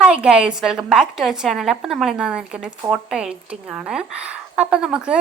Hi guys welcome back to our channel അപ്പോൾ നമ്മൾ ഇന്ന് നിൽക്കുന്ന ഫോട്ടോ എഡിറ്റിംഗ് ആണ്. അപ്പോൾ നമുക്ക്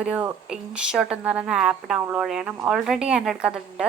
ഒരു ഇൻഷോട്ട് എന്ന് പറയുന്ന ആപ്പ് ഡൗൺലോഡ് ചെയ്യണം. ഓൾറെഡി എന്റെ അടുത്ത് അതുണ്ട്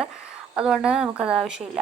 അതുകൊണ്ട് നമുക്കത് ആവശ്യമില്ല.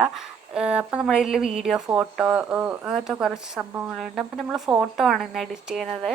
അപ്പോൾ നമ്മുടെ ഇതിൽ വീഡിയോ ഫോട്ടോ അങ്ങനത്തെ കുറച്ച് സംഭവങ്ങളുണ്ട്. അപ്പോൾ നമ്മൾ ഫോട്ടോ ആണ് ഇന്ന് എഡിറ്റ് ചെയ്യുന്നത്.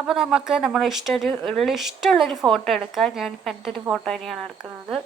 അപ്പോൾ നമുക്ക് നമ്മുടെ ഇഷ്ടം ഒരു ഉള്ള ഇഷ്ടമുള്ളൊരു ഫോട്ടോ എടുക്കാം. ഞാനിപ്പോൾ എന്റെ ഒരു ഫോട്ടോ തന്നെയാണ് എടുക്കുന്നത്.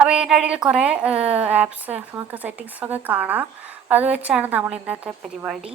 അപ്പോൾ ഇതിന്റെ ഇടയിൽ കുറേ ആപ്സ് നമുക്ക് സെറ്റിങ്സൊക്കെ കാണാം. അത് വെച്ചാണ് നമ്മൾ ഇന്നത്തെ പരിപാടി.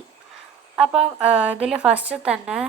അപ്പം ഇതിൽ ഫസ്റ്റ് തന്നെ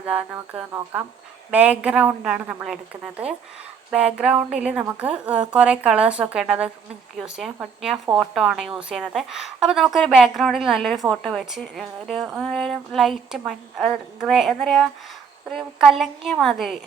ഇതാ നമുക്ക് നോക്കാം. ബാക്ക്ഗ്രൗണ്ടാണ് നമ്മൾ എടുക്കുന്നത്. ബാക്ക്ഗ്രൗണ്ടിൽ നമുക്ക് കുറേ കളേഴ്സൊക്കെ ഉണ്ട്. അത് നിങ്ങൾക്ക് യൂസ് ചെയ്യാം. ബട്ട് ഞാൻ ഫോട്ടോ ആണ് യൂസ് ചെയ്യുന്നത്. അപ്പോൾ നമുക്കൊരു ബാക്ക്ഗ്രൗണ്ടിൽ നല്ലൊരു ഫോട്ടോ വെച്ച് ഒരു ഒരു ലൈറ്റ് മൺ ഗ്രേ എന്താ പറയുക ഒരു കലങ്ങിയ മാതിരി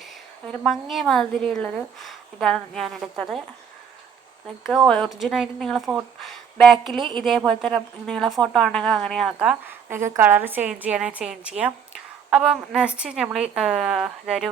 ഒരു മങ്ങിയ മാതിരിയുള്ളൊരു ഇതാണ് ഞാൻ എടുത്തത്. നിങ്ങൾക്ക് ഒറിജിനായിട്ട് നിങ്ങളെ ഫോ ബാക്കിൽ ഇതേപോലത്തെ നിങ്ങളെ ഫോട്ടോ ആണെങ്കിൽ അങ്ങനെ ആക്കാം. നിങ്ങൾക്ക് കളർ ചേഞ്ച് ചെയ്യണമെങ്കിൽ ചേഞ്ച് ചെയ്യാം. അപ്പം നെക്സ്റ്റ് നമ്മൾ ഇതൊരു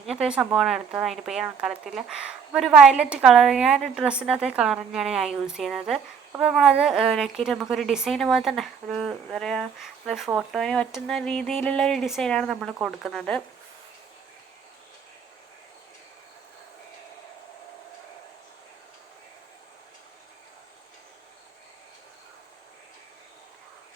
ഇങ്ങനത്തെ ഒരു സംഭവമാണ് എടുത്തത്. അതിന്റെ പേരാണ് എനിക്കറിയത്തില്ല അപ്പോൾ ഒരു വയലറ്റ് കളർ ഞാൻ ഡ്രസ്സിനകത്തെ കളർ തന്നെയാണ് ഞാൻ യൂസ് ചെയ്യുന്നത്. അപ്പോൾ നമ്മളത് നെക്കിയിട്ട് നമുക്കൊരു ഡിസൈൻ പോലെ തന്നെ ഒരു എന്താ പറയുക ഫോട്ടോയിന് പറ്റുന്ന രീതിയിലുള്ള ഒരു ഡിസൈനാണ് നമ്മൾ കൊടുക്കുന്നത്.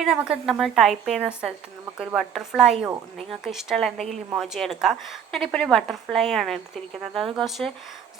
ഇനി നമുക്ക് നമ്മൾ ടൈപ്പ് ചെയ്യുന്ന സ്ഥലത്ത് നമുക്കൊരു ബട്ടർഫ്ലൈയോ നിങ്ങൾക്ക് ഇഷ്ടമുള്ള എന്തെങ്കിലും ഇമോജി എടുക്കാം. ഞാനിപ്പോൾ ഒരു ബട്ടർഫ്ലൈ ആണ് എടുത്തിരിക്കുന്നത്. അത് കുറച്ച്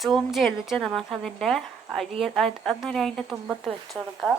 സൂം ചെയ്തിട്ട് നമുക്കതിന്റെ അഴിയ അന്നൊരു അതിന്റെ തുമ്പത്ത് വെച്ച് കൊടുക്കാം.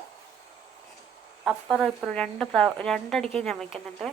അപ്പുറം ഇപ്പുറം രണ്ട് പ്രാ രണ്ടടിക്ക് ഞാൻ വയ്ക്കുന്നുണ്ട്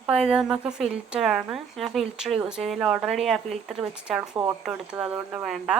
അപ്പോൾ ഇത് നമുക്ക് ഫിൽറ്ററാണ് ഞാൻ ഫിൽറ്റർ യൂസ് ചെയ്തതിൽ ഓൾറെഡി ആ ഫിൽറ്റർ വെച്ചിട്ടാണ് ഫോട്ടോ എടുത്തത്. അതുകൊണ്ട് വേണ്ട.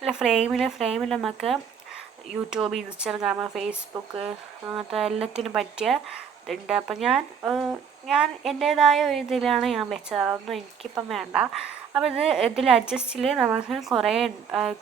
അല്ല ഫ്രെയിമിൽ ഫ്രെയിമിൽ നമുക്ക് യൂട്യൂബ് ഇൻസ്റ്റാഗ്രാം ഫേസ്ബുക്ക് അങ്ങനത്തെ എല്ലാത്തിനും പറ്റിയ ഇതുണ്ട്. അപ്പം ഞാൻ ഞാൻ എന്റേതായ ഒരു ഇതിലാണ് ഞാൻ വെച്ചത്. അതൊന്നും എനിക്കിപ്പം വേണ്ട. അപ്പോൾ ഇത് ഇതിൽ അഡ്ജസ്റ്റിൽ നമുക്ക് കുറേ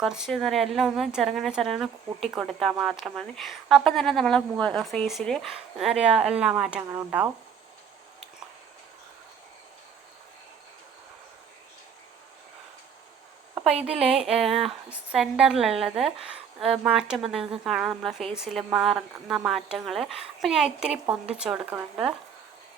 കുറച്ച് എന്താ പറയുക എല്ലാം ഒന്ന് ചെറുങ്ങനെ ചെറുങ്ങനെ കൂട്ടിക്കൊടുത്താൽ മാത്രം മതി. അപ്പം തന്നെ നമ്മളെ ഫേസിൽ എന്താ പറയുക എല്ലാ മാറ്റങ്ങളും ഉണ്ടാവും. അപ്പോൾ ഇതിൽ സെന്ററിലുള്ളത് മാറ്റം നിങ്ങൾക്ക് കാണാം. നമ്മളെ ഫേസിൽ മാറുന്ന മാറ്റങ്ങൾ അപ്പോൾ ഞാൻ ഇത്തിരി പൊന്തിച്ച് കൊടുക്കുന്നുണ്ട്.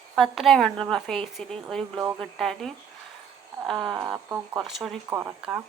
അപ്പോൾ അത്രയും വേണം നമ്മളെ ഫേസിന് ഒരു ഗ്ലോ കിട്ടാൻ അപ്പം കുറച്ചുകൂടി കുറക്കാം.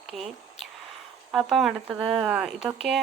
ഓക്കെ. അപ്പം അടുത്തത് ഇതൊക്കെ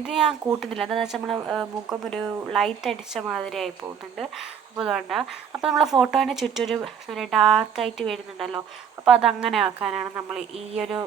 ഇത് ഞാൻ കൂട്ടുന്നില്ല. എന്താണെന്ന് വെച്ചാൽ നമ്മുടെ മുഖം ഒരു ലൈറ്റ് അടിച്ച മാതിരിയായി പോകുന്നുണ്ട്. അപ്പോൾ അതുകൊണ്ട് അപ്പോൾ നമ്മൾ ഫോട്ടോന്റെ ചുറ്റൊരു ഒരു ഡാർക്കായിട്ട് വരുന്നുണ്ടല്ലോ. അപ്പോൾ അതങ്ങനെ ആക്കാനാണ് നമ്മൾ ഈ ഒരു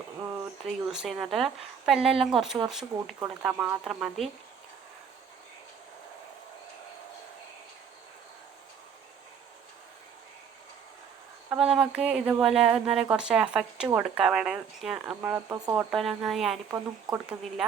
ഇത് യൂസ് ചെയ്യുന്നത്. അപ്പോൾ എല്ലാം എല്ലാം കുറച്ച് കുറച്ച് കൂട്ടി കൊടുത്താൽ മാത്രം മതി. അപ്പോൾ നമുക്ക് ഇതുപോലെ എന്താ പറയുക കുറച്ച് എഫക്റ്റ് കൊടുക്കാൻ വേണം. ഞാൻ നമ്മളിപ്പോൾ ഫോട്ടോയിലങ്ങനെ ഞാനിപ്പോൾ ഒന്നും കൊടുക്കുന്നില്ല.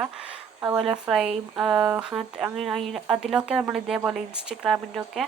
അതുപോലെ ഫ്രെയിം അങ്ങനെ അതിലൊക്കെ നമ്മൾ ഇതേപോലെ ഇൻസ്റ്റഗ്രാമിന്റെ ഒക്കെ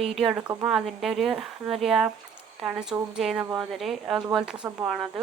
വീഡിയോ എടുക്കുമ്പോൾ അതിന്റെ ഒരു എന്താ പറയുക ഇതാണ് സൂം ചെയ്യുന്ന പോലെ അതുപോലത്തെ സംഭവമാണത്.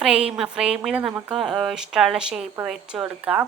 ഫ്രെയിം ഫ്രെയിമിൽ നമുക്ക് ഇഷ്ടമുള്ള ഷേപ്പ് വെച്ച് കൊടുക്കാം.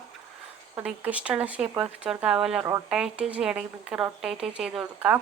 അപ്പോൾ നിങ്ങൾക്ക് ഇഷ്ടമുള്ള ഷേപ്പ് വെച്ച് കൊടുക്കാം. അതുപോലെ റൊട്ടേറ്റ് ചെയ്യണമെങ്കിൽ നിങ്ങൾക്ക് റൊട്ടേറ്റ് ചെയ്ത് കൊടുക്കാം.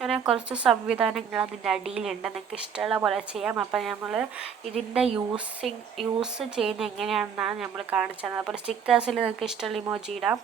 അങ്ങനെ കുറച്ച് സംവിധാനങ്ങൾ അതിന്റെ അടിയിലുണ്ട്. നിങ്ങൾക്ക് ഇഷ്ടമുള്ള പോലെ ചെയ്യാം. അപ്പം നമ്മൾ ഇതിന്റെ യൂസിങ് യൂസ് ചെയ്യുന്നത് എങ്ങനെയാണെന്നാണ് നമ്മൾ കാണിച്ചു തന്നത്. അപ്പോൾ സ്റ്റിക്കേഴ്സിൽ നിങ്ങൾക്ക് ഇഷ്ടമുള്ള ഇമോജി ഇടാം.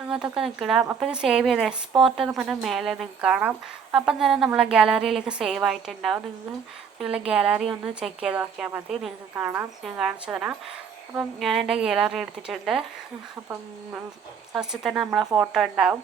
അങ്ങനത്തൊക്കെ നിങ്ങൾക്ക് ഇടാം. അപ്പോൾ ഇത് സേവ് ചെയ്ത് എക്സ്പോർട്ട് എന്ന് പറഞ്ഞാൽ മേലെ നിങ്ങൾക്ക് കാണാം. അപ്പം തന്നെ നമ്മളെ ഗാലറിയിലേക്ക് സേവ് ആയിട്ടുണ്ടാവും. നിങ്ങൾക്ക് നിങ്ങളുടെ ഗാലറി ഒന്ന് ചെക്ക് ചെയ്ത് നോക്കിയാൽ മതി. നിങ്ങൾക്ക് കാണാം. ഞാൻ കാണിച്ചു തരാം. അപ്പം ഞാൻ എന്റെ ഗാലറി എടുത്തിട്ടുണ്ട്. അപ്പം ഫസ്റ്റ് തന്നെ നമ്മളെ ഫോട്ടോ ഉണ്ടാവും.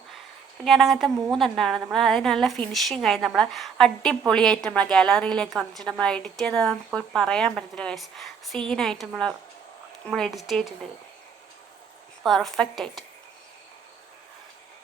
ഞാൻ അങ്ങനത്തെ മൂന്നെണ്ണമാണ് നമ്മൾ അത് നല്ല ഫിനിഷിങ് ആയി. നമ്മൾ അടിപൊളിയായിട്ട് നമ്മളെ ഗാലറിയിലേക്ക് വന്നിട്ട് നമ്മൾ എഡിറ്റ് ചെയ്തതാണെന്ന് പോയി പറയാൻ പറ്റത്തില്ല ഗൈസ് സീനായിട്ട് നമ്മൾ നമ്മൾ എഡിറ്റ് ചെയ്തിട്ടുണ്ട്. പെർഫെക്റ്റ് ആയിട്ട്.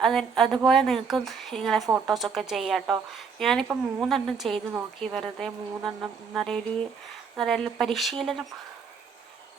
അത് അതുപോലെ നിങ്ങൾക്കും നിങ്ങളെ ഫോട്ടോസൊക്കെ ചെയ്യാം കേട്ടോ ഞാനിപ്പോൾ മൂന്നെണ്ണം ചെയ്ത് നോക്കി. വെറുതെ മൂന്നെണ്ണം ഒരു എന്താ പരിശീലനം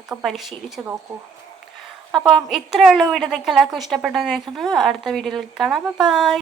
ഒക്കെ പരിശീലിച്ച് നോക്കൂ. അപ്പം ഉള്ളൂ വീഡിയോ. നിങ്ങൾക്ക് എല്ലാവർക്കും ഇഷ്ടപ്പെട്ടെന്ന് കേൾക്കുന്നു. അടുത്ത വീഡിയോയിൽ കാണാം. ബൈ